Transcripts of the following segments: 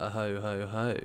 A ho ho ho.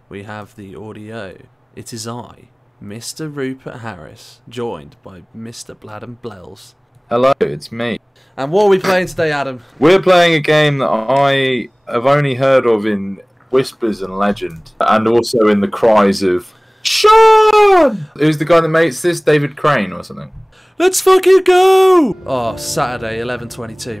We have the audio. It is I, Mr. Rupert Harris, joined by Mr. Bladden Blells. Hello, it's me. And what are we playing today, Adam? We're playing a game that I have only heard of in whispers and legend, and also in the cries of Sean. Who's the guy that makes this? David Crane or something? Let's fucking go! Oh, Saturday, 11.22,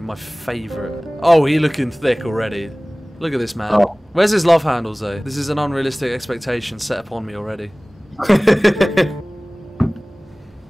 my favourite. Oh, he looking thick already. Look at this man. Oh. Where's his love handles, though? This is an unrealistic expectation set upon me already.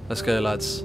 Let's go, lads.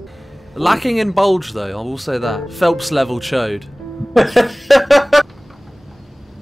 Lacking in bulge, though, I will say that. Phelps level chode.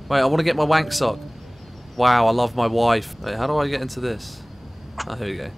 Wait, I want to get my wank sock. Wow, I love my wife. Wait, how do I get into this? Oh, here we go.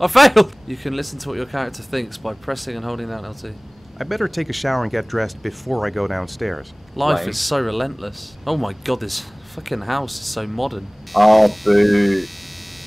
I failed! You can listen to what your character thinks by pressing and holding down LT. I better take a shower and get dressed before I go downstairs. Life Lame. is so relentless. Oh my god, this fucking house is so modern. oh, boo.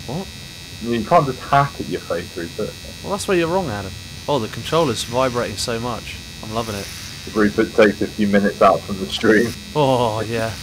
What? You can't just hack at your face, Rupert. Well, that's where you're wrong, Adam. Oh, the controller's vibrating so much. I'm loving it. Rupert takes a few minutes out from the stream. Oh, oh, yeah.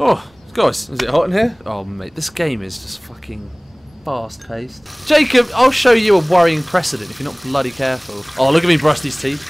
Oh, guys, is it hot in here? Oh, mate, this game is just fucking fast-paced. Jacob, I'll show you a worrying precedent if you're not bloody careful. Oh, look at me brush these teeth.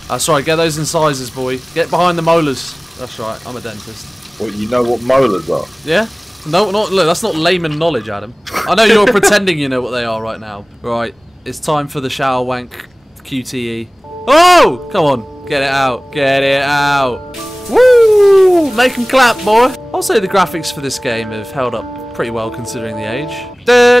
That's right, get those incisors, boy. Get behind the molars. That's right, I'm a dentist. Well, you know what molars are? Yeah? No, not look. That's not layman knowledge, Adam. I know you're pretending you know what they are right now. Right, it's time for the shower wank QTE. Oh, come on, get it out, get it out. Woo! Make 'em clap, boy. I'll say the graphics for this game have held up pretty well considering the age. Da,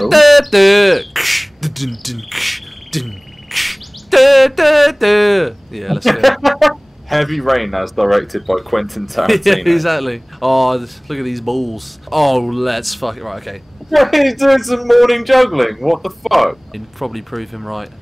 da, da. Yeah, let's go. Heavy Rain as directed by Quentin yeah, Tarantino. exactly. Oh, look at these balls. Oh, let's fuck it. Right, okay. He's doing some morning juggling. What the fuck? You'd probably prove him right.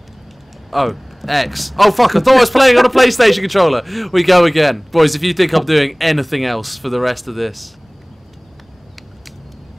Oh, X. Oh, fuck, I thought I was playing on a PlayStation controller. We go again. Boys, if you think I'm doing anything else for the rest of this.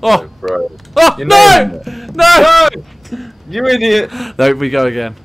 Oh, Bro. oh You're no! No! No! You idiot! No, we go again.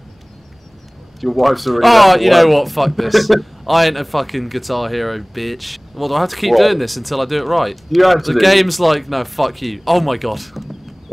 Your wife's already. Oh, you know what? Fuck this. I ain't a fucking Guitar Hero, bitch. Well, do I have to keep What? doing this until I do it right? You The actually. game's like, no, fuck you. Oh my god.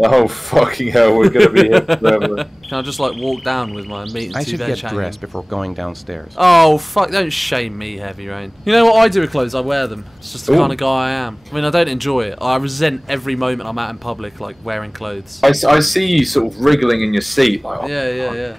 Oh fucking hell! We're gonna be here forever. Can I just like walk down with my meat and I two should get hanging? dressed before going downstairs. Oh fuck! Don't shame me, Heavy Rain. You know what I do with clothes? I wear them. It's just the Ooh. kind of guy I am. I mean, I don't enjoy it. I resent every moment I'm out in public, like wearing clothes. I see you sort of wriggling in your seat. Like, oh, Yeah, yeah, yeah.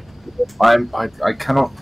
I'm. I, I cannot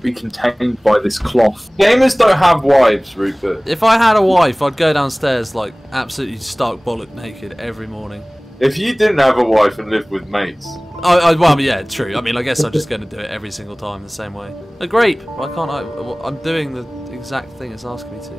be contained by this cloth. Gamers don't have wives, Rupert. If I had a wife, I'd go downstairs like absolutely stark bollock naked every morning. If you didn't have a wife and lived with mates, I, I, well, yeah, true. I mean, I guess I'm just going to do it every single time the same way. A grape. Why can't I? I'm doing the exact thing it's asking me to.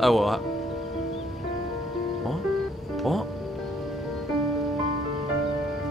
Oh, well. I- What? What?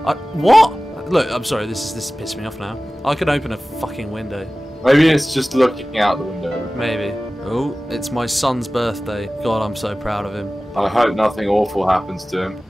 I, what? Look, I'm sorry. This is this is pissing me off now. I could open a fucking window. maybe it's just looking out the window. Maybe. Oh, it's my son's birthday. God, I'm so proud of him. I hope nothing awful happens to him.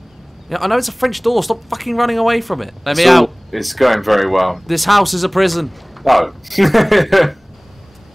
Yeah, I know it's a French door. Stop fucking running away from it. Let me So, out. It's going very well. This house is a prison. No.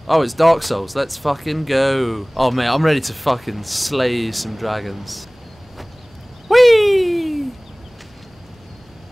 Oh, it's Dark Souls. Let's fucking go. Oh, man, I'm ready to fucking slay some dragons. Whee!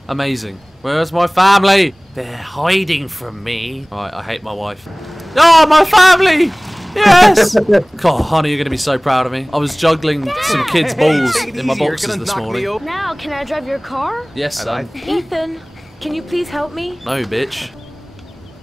Amazing. Where's my family? They're hiding from me. Alright, I hate my wife. Oh, my family! Yes! God, honey, you're going to be so proud of me. I was juggling some kids' balls in my boxes this morning. Now, can I drive your car? Yes, son. Ethan, can you please help me? No, bitch.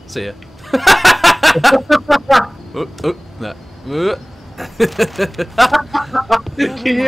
See ya. oh, oh, no.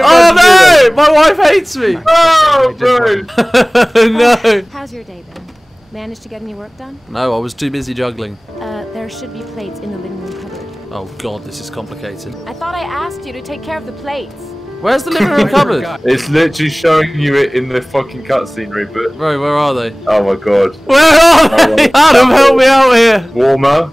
Oh no! My wife hates me! Oh, bro. no! How's your day then? Managed to get any work done? No, I was too busy juggling. Uh, there should be plates in the living room cupboard. Oh god, this is complicated. I thought I asked you to take care of the plates. Where's the living room cupboard? It's literally showing you it in the fucking cutscene, Rupert. Bro, where are they? Oh my god. Where are they? Adam, help me out here! Warmer,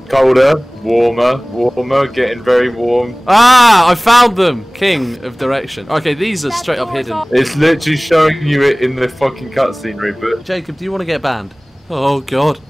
colder, warmer, warmer, getting very warm. Ah, I found them! King of direction. Okay, these are straight up hidden. It's literally showing you it in the fucking cutscene, Rupert. Jacob, do you want to get banned? Oh god.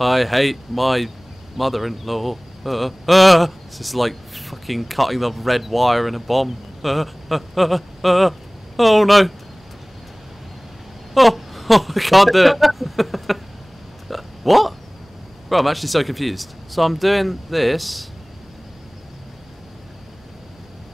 I hate my mother-in-law. Uh, uh. This is like fucking cutting the red wire in a bomb. uh, uh, uh, uh. Oh no. Oh, oh I can't do it. what? Bro, I'm actually so confused. So I'm doing this.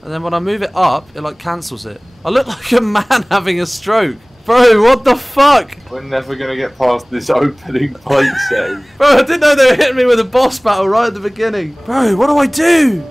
And then when I move it up, it like cancels it. I look like a man having a stroke. Bro, what the fuck? We're never gonna get past this opening plate save. Bro, I didn't know they were hitting me with a boss battle right at the beginning. Bro, what do I do?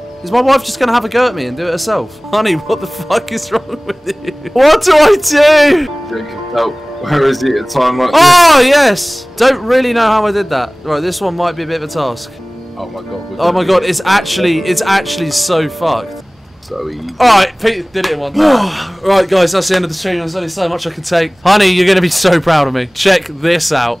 Is my wife just gonna have a go at me and do it herself? Honey, what the fuck is wrong with you? What do I do? Jacob, help. Where is he at a time like this? Oh, yes! Don't really know how I did that. Right, this one might be a bit of a task. Oh my god. Oh my god, it's actually, it's actually so fucked. So easy. Alright, Pete did it in one. right, guys, that's the end of the stream. There's only so much I can take. Honey, you're gonna be so proud of me. Check this out.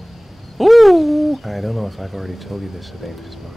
Woo! I don't know if I've already told you this today, Mrs. Mars.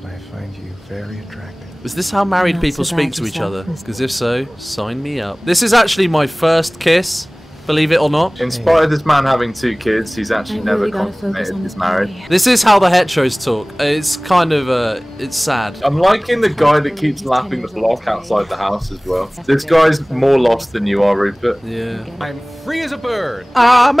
But I find you very attractive. Is this how married people speak to each other? Because if so, sign me up. This is actually my first kiss, believe it or not. In spite of this man having two kids, he's actually I never really gotta consummated his this marriage. party. This is how the heteros talk. It's kind of, uh, it's sad. I'm liking the guy that keeps lapping the block outside the house as well. This guy's more lost than you are, Rupert. Yeah. I'm free as a bird. I'm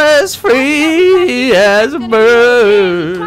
as free as a bird.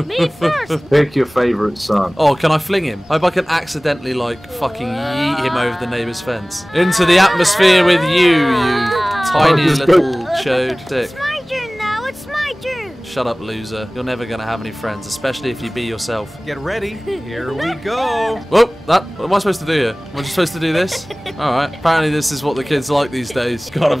Me first. Pick your favourite son. Oh, can I fling him? I hope I can accidentally, like, fucking yeet him over the neighbour's fence. Into the atmosphere with you, you tiny just little chode dick. It's my turn now. It's my turn. Shut up, loser. You're never gonna have any friends, especially if you be yourself. Get ready. Here we go. Whoa, that, what am I supposed to do here? Am I just supposed to do this? Alright, apparently this is what the kids like these days. God, I'm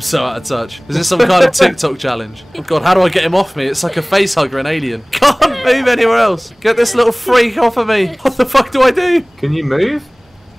so out of touch. Is this some kind of TikTok challenge? Oh god, how do I get him off me? It's like a face hugger, an alien. Can't move anywhere else. Get this little freak off of me. What the fuck do I do? Can you move?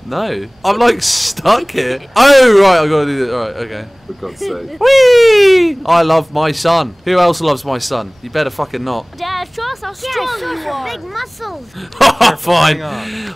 No. I'm like stuck here. Oh, right, I gotta do this. Alright, okay. For God's sake. Whee! I love my son. Who else loves my son? You better fucking not. Dad, show us how strong Yeah, show you are. big muscles. Fine.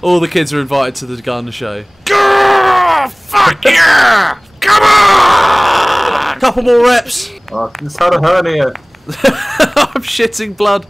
All the kids are invited to the gun show. Fuck yeah! Come on! Couple more reps. Oh, I just had a hernia. I'm shitting blood.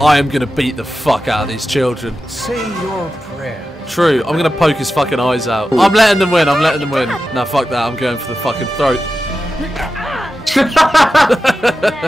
I am gonna beat the fuck out of these children. Say your prayer. True, I'm gonna poke his fucking eyes out. I'm letting them win, I'm letting them win. No, fuck that, I'm going for the fucking throat.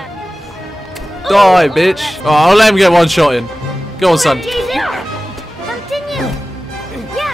Die, bitch. Oh, I'll let him get one shot in. Go on, son. Continue.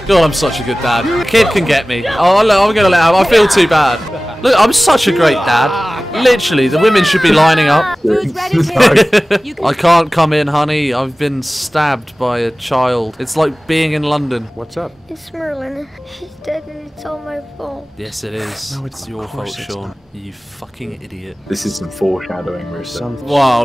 God, I'm such a good dad. Kid can get me. Oh, look, I'm gonna let him. I feel too bad. Look, I'm such a great dad. Literally, the women should be lining up. Food's ready, kid. You I can't come in, honey. I've been stabbed by a child. It's like being in London. What's up? it's Merlin. He's dead and it's all my fault. Yes, it is. No, it's- it's your fault, Sean. not. You fucking idiot. This is some foreshadowing, Russo. Some Wow,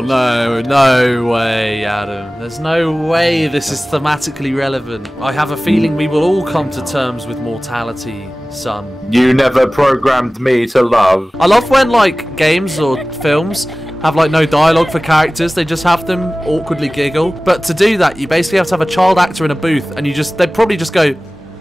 no, no way, Adam. There's no way this is thematically relevant. I have a feeling we will all come to terms with mortality, son. You never programmed me to love. I love when like games or films have like no dialogue for characters. They just have them awkwardly giggle. But to do that, you basically have to have a child actor in a booth, and you just they probably just go,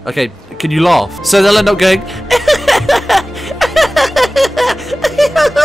"Okay, can you laugh?" So they'll end up going.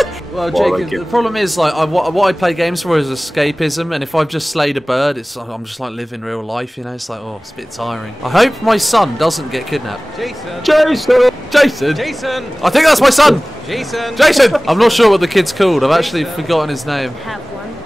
Well, Well, Jacob, like the problem is like I, what, what I play games for is escapism, and if I've just slayed a bird, it's like, I'm just like living real life, you know. It's like oh, it's a bit tiring. I hope my son doesn't get kidnapped. Jason. Jason! Jason, Jason. I think that's my son. Jason. Jason! I'm not sure what the kid's called. I've actually forgotten his name. Have one.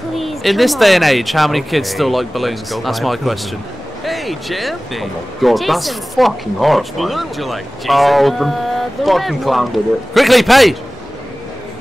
Please. In this come day and age, how many kids still like balloons? go That's my question. Hey, champ. Oh my god, that's Jason. fucking horrifying. Balloon would you like, Jason? Oh, Uh, the the fucking clown did it. Quickly, Paige!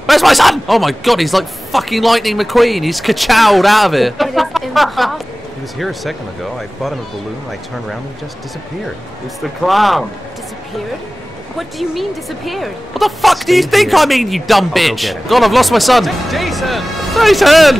Where's my son? Oh my god, he's like fucking Lightning McQueen. He's ka-chowed out of here. It is impossible. He was here a second ago. I bought him a balloon. I turned around and he just disappeared. It's the clown. Disappeared? What do you mean disappeared? What the fuck do you Stay think. I mean, you dumb I'll go bitch? get. God, I've lost my son. Jason. Jason!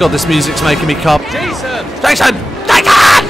God, this music's making me cup. Jason. Jason! Jason!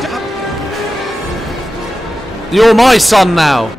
You're my son now.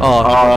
Oh, Uh,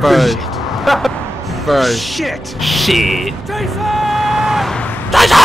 bro. Bro. Shit. Shit. Jason! Jason!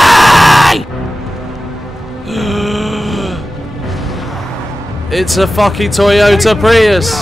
it's a fucking Toyota Prius.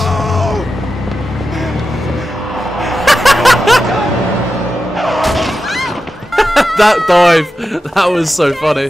that dive, that was so funny.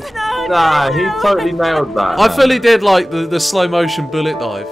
Nah, he totally nailed that. I fully did like the, the slow motion bullet dive.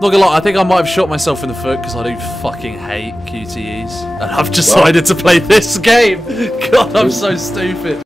Not gonna lie, I think I might have shot myself in the foot because I do fucking hate QTEs. And I've decided to play this game. God, I'm so stupid.